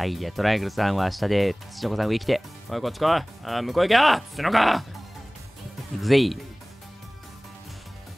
はいじゃあトライアングルさんは下で土の子さん上来て。おいこっち来い。あ向こう行けよ。つのか行くぜい。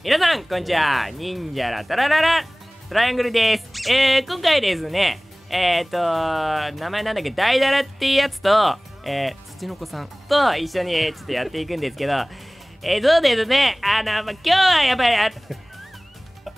皆さんこんにちは。忍者らタラララ。トライアングルです。えー、今回ですねえっ、ー、と名前なんだっけ？ダイダラっていうやつとえー、土の子さんと一緒にちょっとやっていくんですけど えー、そうですね。あの、まあ、今日はやっぱりあ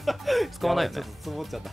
使わないよね。つぼっちゃった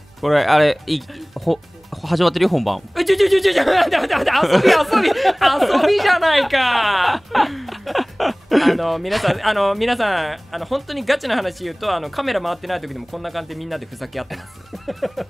これあれいほ始まってるよ本番。えちょちょちょちょちょ待って待って待って遊び遊び遊びじゃないか。あの皆さんあの皆さんあの本当にガチな話言うとあのカメラ回ってない時でもこんな感じでみんなでふざけ合ってます。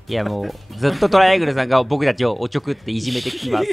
いやもうずっとトライアングルさんが僕たちをおちょくっていじめてきます。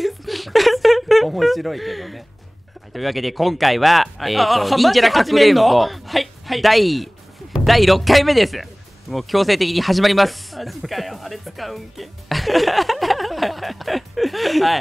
面白いけどね。はいというわけで今回は、えー、と忍者らかくれんぼ。はいはい。第第6回目ですもう強制的に始まります。マジかよあれ使うんけ。と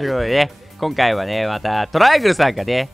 いうことでね今回はねまたトライアングルさんがね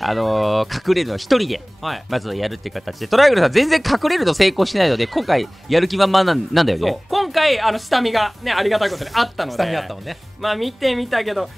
あのー隠れるの一人ではい。まずはやるっていう形でトライアングルさん全然隠れるの成功しないので今回やる気満々なんなんだよそう。ね今回あの下見がねありがたいことであったので。あったもんね。まあ見てみたけど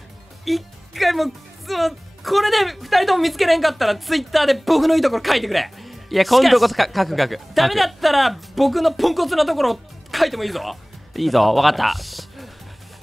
一回もそのこれで2人とも見つけれんかったらツイッターで僕のいいところ書いてくれいや今度こそか書く書く。ダメだったら僕のポンコツなところ書いてもいいぞ。いいぞ分かった。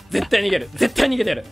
絶対逃げる。絶対逃げてる。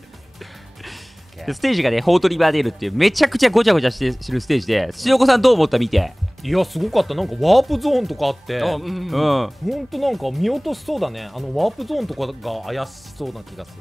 でステージがねホートリバーデールっていうめちゃくちゃごちゃごちゃしてるステージで土岡さんどう思った見て。いやすごかった。なんかワープゾーンとかあってあううん。ん。ほんとなんか見落としそうだね。あのワープゾーンとかが怪しそうな気がす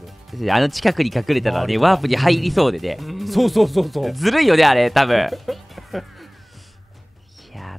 る。あの近くに隠れたらねワープに入りそうでね。そうそうそうそう。ずるいよねあれ多分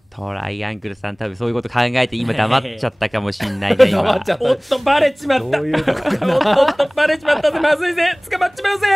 トライアングルさん多分そういうこと考えて今黙っちゃったかもしんないね今 黙っちゃった。おっとバレちまった。どういうとこかおっとバレちまったぜまずいぜ捕まっちまうぜ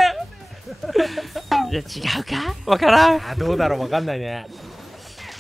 いや違うか？わからん。あどうだろうわかんないね。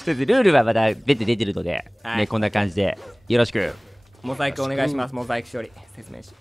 とりあえずルールはまだ別で出てるので、はい。ねこんな感じで。よろしく。モザイクお願いします。モザイク処理。説明し。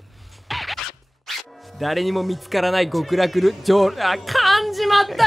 誰にも見つからない極楽る上あ感じまったよ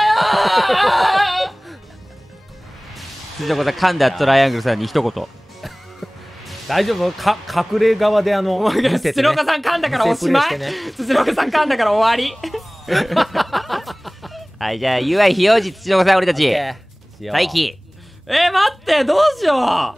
辻岡さん噛んだトライアングルさんに一言。大丈夫？か隠れ側であの見せてね。土岡さん噛んだからおしまい。見せプレイしてね。土岡さん噛んだから終わり。はいじゃあ UI 非表示辻岡さん俺たち。待機。えー、待ってどうしよ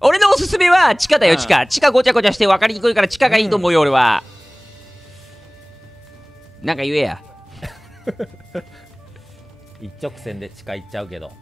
俺のおすすめは地下だようん。地下地下ごちゃごちゃして分かりにくいから地下がいいと思うよ俺は。なんか言えや。一直線で地下行っちゃうけど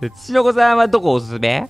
土岡さんはどこおすすめ？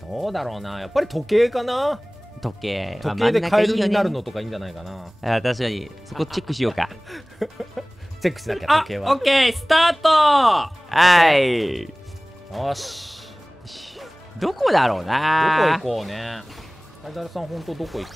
どうだろうな。やっぱり時計かな。時計。時計でカエルになるののとかいいんじゃないかな。あ確かに。そこチェックしようか。チェックしなきゃ時計は。オッケースタート。はい。よし。どこだろうどこな行こうね。ハイダルさん本当どこ行く？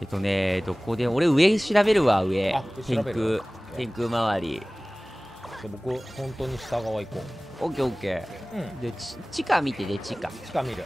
えっとねどこで俺上調べるわ上。あ天調べる。空天空周り。じゃあ僕本当に下側行こオッケーオッケううん。ーでち地下見てね地下。地下見る。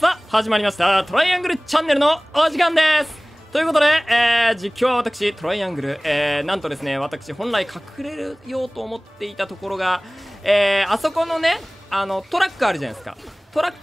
さあ始まりました。トライアングルチャンネルのお時間です。ということで、えー実況は私トライアングル、えーなんとですね私本来隠れるようと思っていたところが、えーあそこのねあのトラックあるじゃないですか。トラック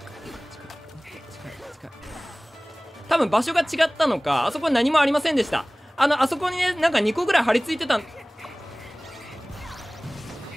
多分場所が違ったのかあそこに何もありませんでした。あのあそこにねなんか2個ぐらい張り付いてたん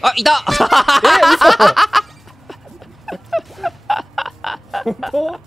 あいた。本当？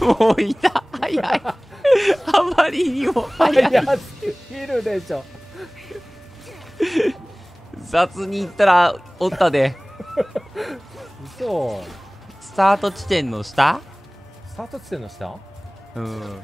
もういた。早い。あまりにも早い。早すぎるでしょ。雑に言ったらおったで。嘘。スタート地点の下？スタート地点の下？うん。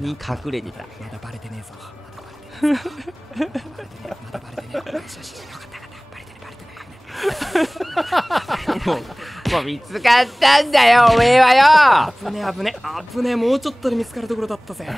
に隠れてた。まだバレてねえぞもうもう見つかったんだよおめえはよ。危ねえ危ねえ。危ねえもうちょっとで見つかるところだったぜ。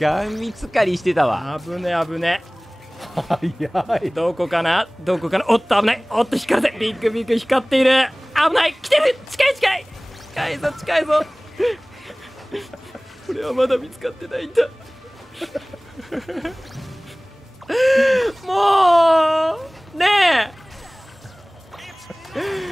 ガン見つかりしてたわ。危ねえ危ね早えい。どこかな？どこかな？おっと危ない。おっと光るぜビッグビッグ光っている。危ない。来てる。近い近い。近いぞ近いぞ俺はまだ見つかってないんだ。もうね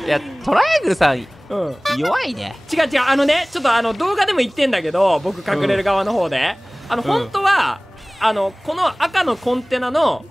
いやトライアングルさんうん。弱いね。違う違うあのねちょっとあの動画でも言ってんだけど僕隠れる側の方で、あのうん本当は、あのこの赤のコンテナの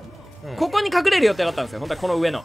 うん。ここに隠れる予定だったんですよ。本当はこの上の。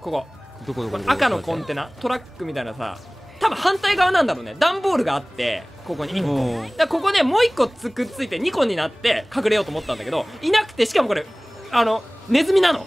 ここ。どこどこれ赤のコンテナ。トラックみたいなさ多分反対側なんだろうね。段ボールがあってここに1個、うん。だここでもう1個つくっついて2個になって隠れようと思ったんだけどいなくてしかもこれあのネズミなの。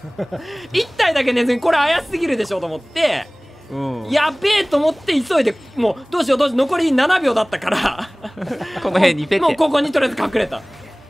1体だけネズミこれ怪しすぎるでしょと思ってうん。やべえと思って急いでもうどうしようどうしよう残り7秒だったから。この辺にペッもうてここにとりあえず隠れた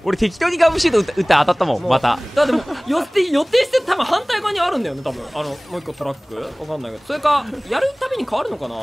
俺適当にガムシュート打った当たったもんまた。だってもう予定予定して多分反対側にあるんだよね多分。あのもう一個トラック？わかんないけど。それかやるたびに変わるのかな？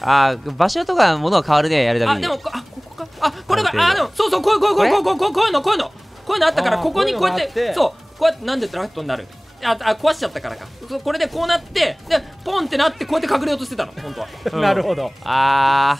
あー場所とかものは変わるねやるたびに。あでもこあここか。あこれがあでもそうそうこういうこういうこういうこういうこういうのこういうの。こういうのあったからここにこうやってそう。こうやってなんでドラフトになる？ああ壊しちゃったからか。これでこうなってでポンってなってこうやって隠れようとしてたの本当は。うん。なるほど。あ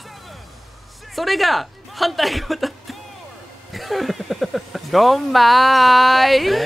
それが反対側だったーどんまーいお前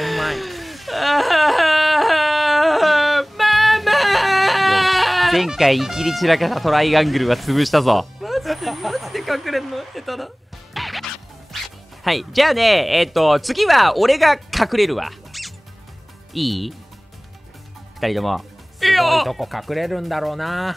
あーママ前回イキリ散らかしたトライアングルは潰したぞ。マジでマジで隠れんの？下手だ。はいじゃあねえっ、と次は俺が隠れるわ。いい？二人とも。すごいとこ隠れるんだろうな。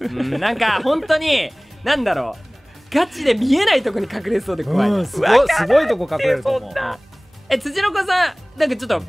うんなんか本当になんだろうガチで見えないとこに隠れそうで怖い、うんすごいすごいとこ隠れると思う。え辻の子さんなんかちょっと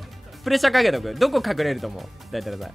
プレッシャーかけとく？どこ隠れると思う？大体さん。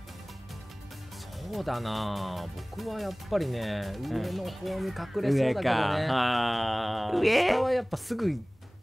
そうだな。僕はやっぱりねん。上の方に隠れそうだけどね。あー。上下はやっぱすぐ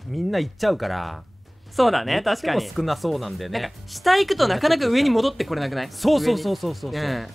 みんな行っちゃうから。そうだね確かに。少なそうなんでなんかね下行くとなかなか上に戻ってこれなくない？そうそうそううそうそうそう。うん。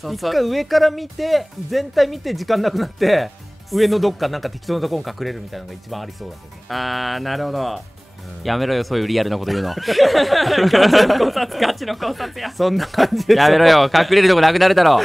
そう一そう。回上から見て全体見て時間なくなって上のどっかなんか適当なところに隠れるみたいなのが一番ありそうだけどね、ああなるほど。うん。やめろよそういうリアルなこと言うの。考察ガチの考察や。そんな感じでしょ。やめろよ隠れるとこなくなるだろ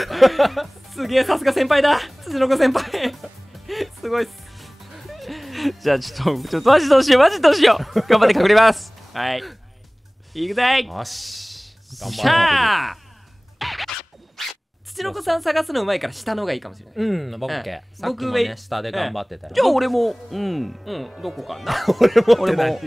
すげえさすが先輩だ。辻の子先輩。すごいっす。じゃあちょっとちょっとマジどうしようマジどうしよう。頑張って隠れます。はい。行くぜよし。頑し張ろうゃあ土の子さん探すのうまいから下の方がいいかもしれない。うん僕え OK えさっきもね下で頑張ってたよ。じゃあ俺もうん。うんどこかな？俺も。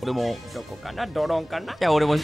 俺もどこかな？ドローンかな？じゃあ俺も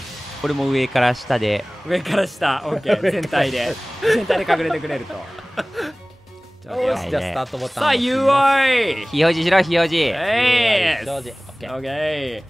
俺も上から下で。上から下。OK 全体で。全体で隠れてくれると。じゃあよはいしじゃあスタートボタンさあ UI 非表示しろ非表示えい上手 OK OK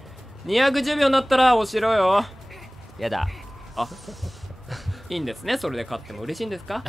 210秒になったら押しろよ。やだいいんですねそれで勝っても嬉しいんですか？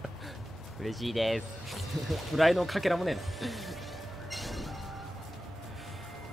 嬉しいです。プライドのかけらもねえな。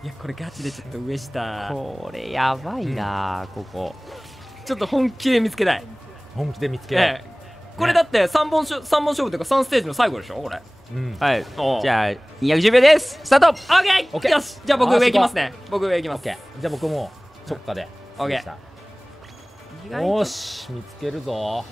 いやこれガチでちょっと上下。これやばいな、ここ。ちょっと本気で見つけたい。本気で見つけようええ。これだって3本しょ三本勝負というか3ステージの最後でしょこれ。うん。はい。じゃあ210秒です。スタート。オッケー。OK よし。じゃあ僕あ上行きますね。僕上行きます。じゃあ僕も直下で。た意外とよし見つけるぞ。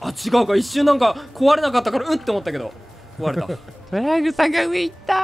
あ違うか。一瞬なんか壊れなかったからうって思ったけど。壊れた。トライグさんが上行った。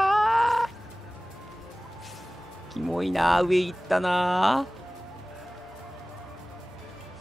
ーキモいな上行ったな。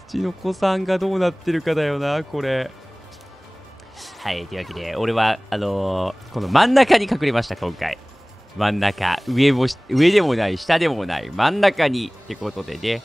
土の子さんがどうなってるかだよなこれ。はいというわけで俺はあのーこの真ん中に隠れました今回。真ん中上もし上でもない下でもない真ん中にってことでね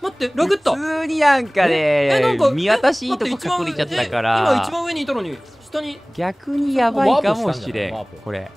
待ってラグった普通になんかえなんかね見渡しいいとこ隠れちゃったか一番上え今ら一番上にいたのに下に。逆にやばいかもしれんこれ。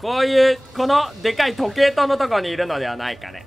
こういうこのでかい時計塔のとこにいるのではないかね。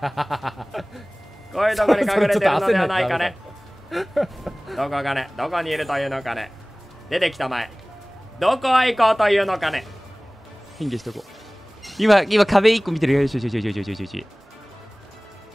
こういうとこに隠れてるのではないかね。どこかね？どこにいるというのかね？出てきたまえ。どこへ行こうというのかね？変化しとこう。今今壁一個見てるよしよしよしよしよしよしよし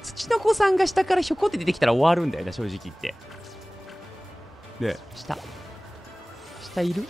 土の子さんが下からひょこって出てきたら終わるんだよな正直言って。で下。下いる？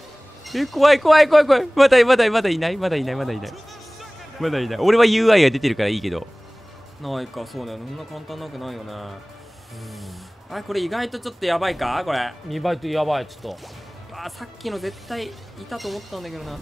え怖い怖い怖い怖い。まだまだまだいない。まだいないまだいない。まだいない。俺は UI が出てるからいいけど。ないかそうだよそんな簡単なくないよなあこれ意外とちょっとやばいか？これ。見栄えとやばいちょっと。あさっきの絶対いたと思ったんだけどな。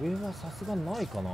上はさすがないかな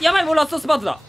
やばいもうラストスパートだ。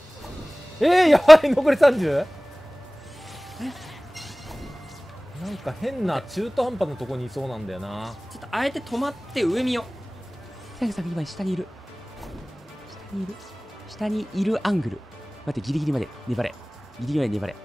えー、やばい残り 30? なんか変な中途半端なとこにいそうなんだよな。ちょっとあえて止まって上見よさやかさん今下にいる。下にいる。下にいるアングル。待ってギリギリまで粘れ。ギリギリまで粘れ。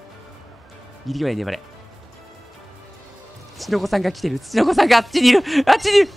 ギリギリまで粘れ。土の子さんが来てる。土の子さんがあっちにいる。あっちにいる。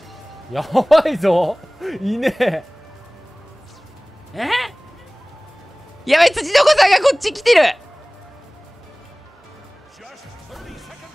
やばいぞ。いいねえ？やばい土の子さんがこっち来てる。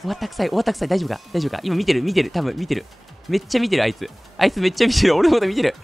終わったくさい終わったくさい大丈夫か？大丈夫か？今見てる見てる多分見てる。めっちゃ見てるあいつ。あいつめっちゃ見てる。俺のこと見てる。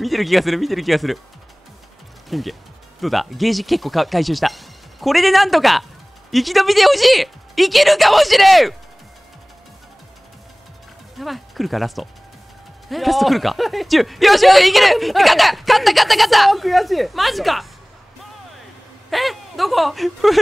見てる気がする見てる気がする。どうだ？ゲージ結構か回収した。これでなんとか生き延びてほしい！いけるかもしれん！やばい。来るかラスト。えラスト来るか？よしよしいける！勝った勝った勝った！勝ったあ悔しい。マジか2、1、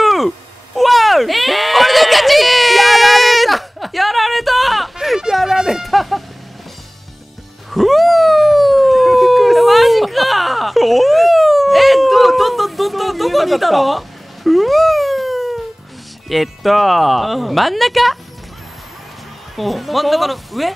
えー、俺の勝ち！やられた！やられた！やられた！ふぅマジか！おえっと、ど、ど、ど、ど、どこにいたの？ふぅえっと、うん、真ん中？真ん中の上？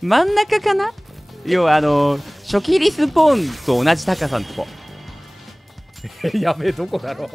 真ん中かな？要はあの初期リスポーンと同じ高さのとこ。やべえどこだろう。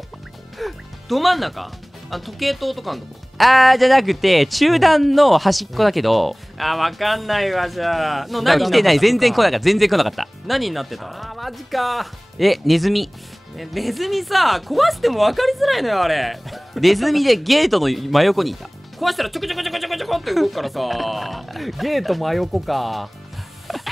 ど真ん中？あの時計塔とかのとこ？あーじゃなくて中段の端っこだけど、あわかんないわじゃあ。の何来てない全然来ないかった。全然来なかった。何になってたあーマジか。えネズミ。ねネズミさ壊しても分かりづらいのよあれ。ネズミでゲートの真横にいた壊したらちょこちょこちょこちょこちょこって動くからさゲート真横か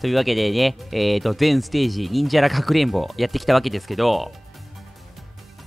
というわけでね、えー、と全ステージ忍者らかくれんぼやってきたわけですけど、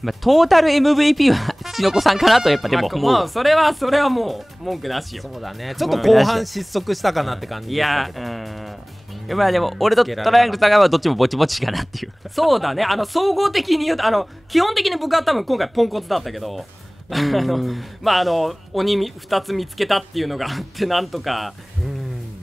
まあ、トータル MVP は 土の子さんかなとやっぱでも。まあもう。それはそれはもう文句なしよ。そうだね。ちょっと後半失速したかなって感じいでしたけど。やうん。うん。まあでも俺とトライアングルさんがどっちもぼちぼちかなっていう。そうだね。あの総合的に言うとあの基本的に僕は多分今回ポンコツだったけど あのまああの鬼み2つ見つけたっていうのがあってなんとかうん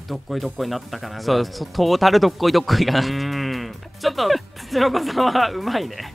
どっこいどっこいなったかなそうトータルどっこいどっこいかな。うーん。ちょっと土の子さんはうまいね。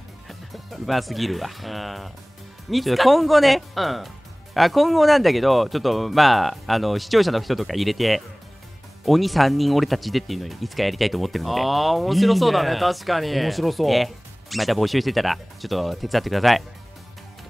うますぎるわ。今後ね。うん。ああ今後なんだけどちょっとまああの視聴者の人とか入れて鬼3人俺たちでっていうのにいつかやりたいと思ってるので。あー面白そうだね。いいね。確かに。面白そう、ね、また募集してたらちょっと手伝ってください。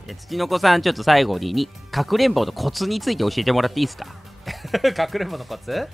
え土の子さんちょっと最後ににかくれんぼのコツについて教えてもらっていいですか？かくれんぼのコツ？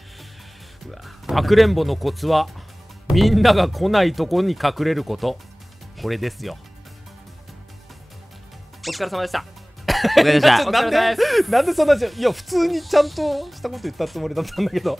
かくれんぼのコツはみんなが来ないとこに隠れること。これですよ。お疲れ様でした。お疲れ様でした。お疲れ様です。なんでそんなじゃいや普通にちゃんとしたこと言ったつもりだったんだけど。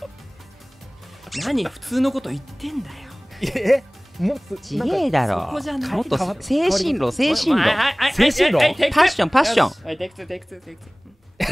何普通のこと言ってんだよ。えもっとちげえだろ。そこじゃない。もっと精神論精神論。はいはいはい精神論？はいはいパッションパッションはい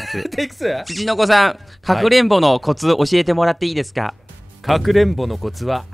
テイクス土の子さんかくれんぼのコツ教えてもらっていいですか、かくれんぼのコツは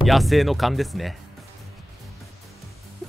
野生の勘ですね。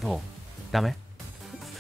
どう？ダメ？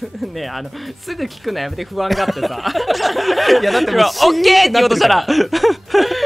ねえあのすぐ聞くのやめて不安がってさ。いやだって今オッケーって言おうとしたら。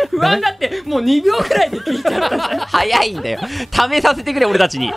不安がってもう2秒くらいで聞いちゃった早いんだよ。試させてくれ俺たちに